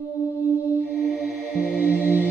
مابونا خواه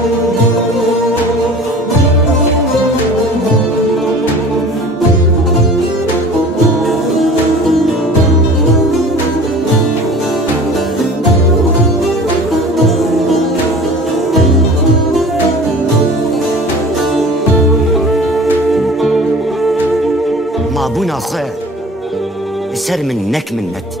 بسر من نك منت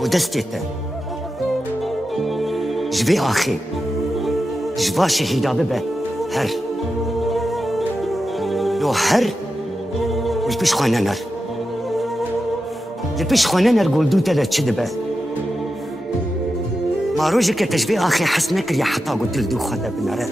ودستيتا جبي آخي جبا شهيدا ببه. هر. لو هر. بيش خوانا نر. لبيش خوانا نر قول دوتا دا چه دبه. ما روجك تجبي آخي حس نكر يا حتا قلت لدو خدا بنره.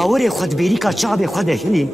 آور خود بیری کا چاب خود هلیم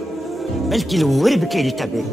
بلکه لور بکیری تبه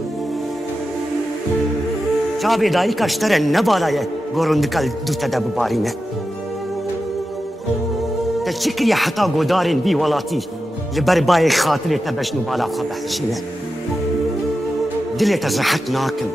چاب دایی کاشتر نبالایه گوروندکال دوتا ده ببارینه تا چکری حتا گودارین بی ولاتی لبر بای خاطر تبشنو بالا خو بحشینه دلت از راحت ناکم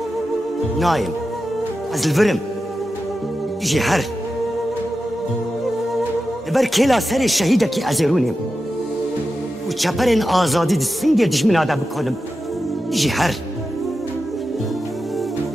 نایم از الورم تجي هر. لبر كلا سر الشهيدة كي أزروني وشبرن آزادي دي سنجر دشمن هذا بكلم تجي هر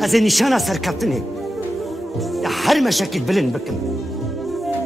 از نشانه سرکفتنه ده هر مشکل بلند بکم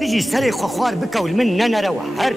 تجي سر خوخوار بکول من ننره و هر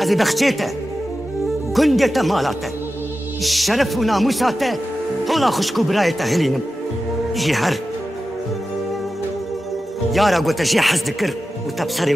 از بخچيته گندته مالاته الشرف وناموساته طولا خشكو برايته هلينم يجي هر يارا قلت جي حز ذكر وتبصري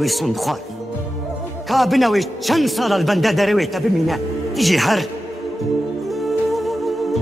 دخوار كابنوي چند سال البنده دروي تبمينه تيجي هر.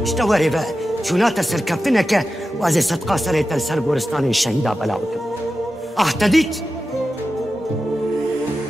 اشتوري بقى شونات سركفتنك وازي صدقا سريت السر قورستان الشهيدة بلاوتم اهتديت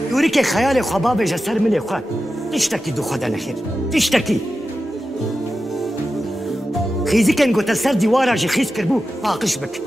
يوريك خيالي خبابي جسر ملي خوا تشتكي دو خدا نخير. تشتكي. خيزيكن قلت السر ديوارا جي خيز كربو باقش بك.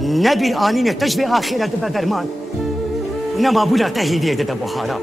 نبير آنينه تشبه آخرة دبا درمان. ونما بولا تهيدي دبا بحارا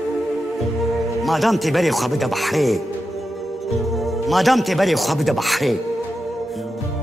مادام تبري خواب ده بحري مادام تبري خواب ده بحري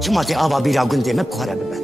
چما تی آبا بیرا گنده مبخوره ببه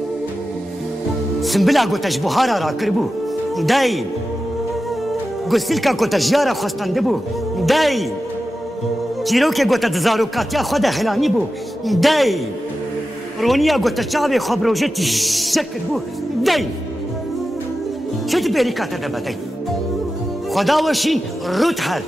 سنبلا گوتش بحارا را کربو. داین گسیلکا گوتش یارا خواستنده بو. داین چیروک گوتت زاروکاتیا خود هلانی بو. داین رونیا گوتش چاوی خواب روژه تی شکر بو. داین چه تی بری کاتا ده بداین خدا وشین رود هر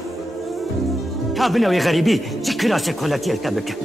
تابنەوەی غەریبی چ کراسێک کۆلەتیلتە بکە؟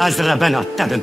ئەس ڕەبەنا تەبم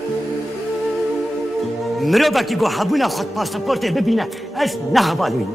مرۆڤێکی گۆ هەبوونا خۆت پاسەپۆرتێ ببینە ئەس نەهەبالوین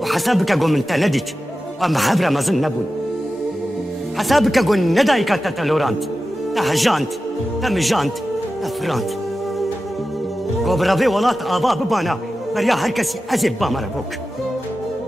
و حەساب بکە گۆ من تە نەدیت ئەم هەبرە مەزن نەبوون. حەساب بکە گۆ نەدایکە تە تەلۆرانت تە هەژاند تە مژاند تە فراند گۆ بڕەوێ وڵات ببانە بەریا هەر کەسی ئەزێ بامەرە بۆک.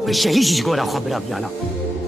وشەهیشیش گۆرە خۆ برابیانە.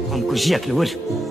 خۆم کوژیەک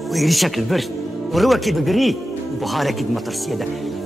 لور ويريشك البرد وروكي بقري وبهارك المطر سيدة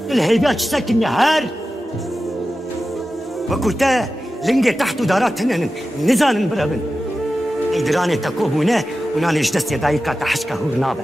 الهيبات ساكن نهار وكوتا لنجي تحت دارات هنا نزان برابن. إدراني تكوبونا وناني جدست يداي كاتا حشكا هور نابا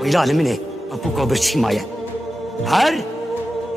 وإلا لمني أبوكو برشي مايا هار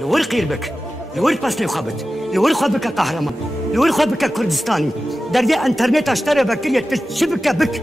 لور قيربك لور بس لي خبت لور خبك قهرمان لور خبك كردستاني. دردي انترنت أشتري بكرية تشبكة بك.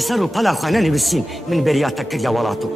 صاروا بلا خاناني بالسين. من برياتك كريا ولاتو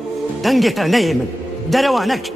دنجتا نيمن دروانك.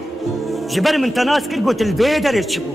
جبر من تناسكر قلت البيدر يتشبو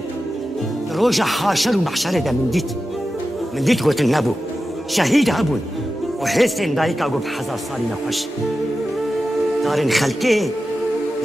روجا حاشر ومحشر ده من ديت. من ديت قلت النبو. شهيد أبون وحسين دايكا قب حزار صاري نخش دارن خلكي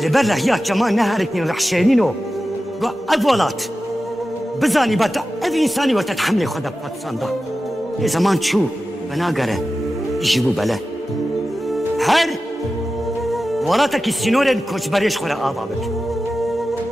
لبر هي كمان نهرتني رحشينينو. أفولات بزاني بات أف إنساني وتتحملي خدا باتسان ده زمان شو؟ بناقره. جيبوا بلا هر ولاتك السنورن كوش بريش خورا آبابك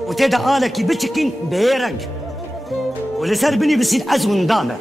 وتيدا آلكي بچكين بيرنج ولسر بني بسين أزون دامه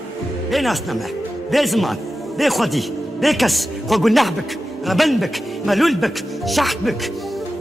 بين أسنمه بي زمان. بي خودي بي كس خو نحبك غبن بك ملول بك شحت بك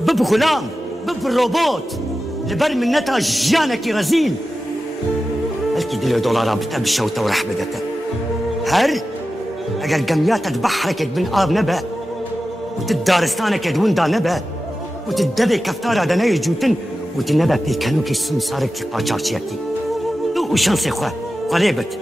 بب غلام. بب روبوت. لبر من نتا جانك رزيل بلكي دلو دولار بتا بالشوطة ورح بدتا هر اگر قمياتك بحرك من آب نبا وتدارستانك دون دا نبا وتدبي كفتارة دناي جوتن وتنبا بيكانوكي سمسارك قاچارچيكي تو وشانسي خواه قليبت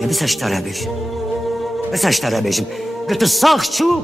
يا بس اشترى بيش بس اشترى بيجم قلت الصاغ شو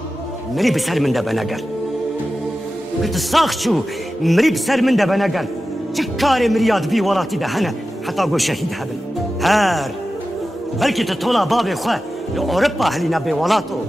مري بسر من دبا نقر قلت الصاغ شو مري بسر من دبا نقر چكاري مرياد بي ولاتي دهنا حتى أقول شهيد هبل. هار بلكي تطولع بابي خواه لأوروبا أهلنا بولاطو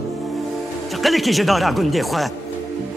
تقلك جدارا قندي خوا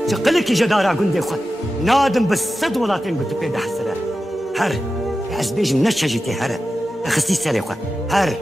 تقلك جدارا قندي خو، نادم صد ولاتين قلت بيد حسرة هر عزبيج نشا جيتي هر. أخسي سالي خوا هر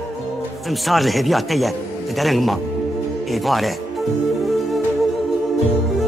تمسار الهبياتية تدرنغ ما. إبارة Thank you.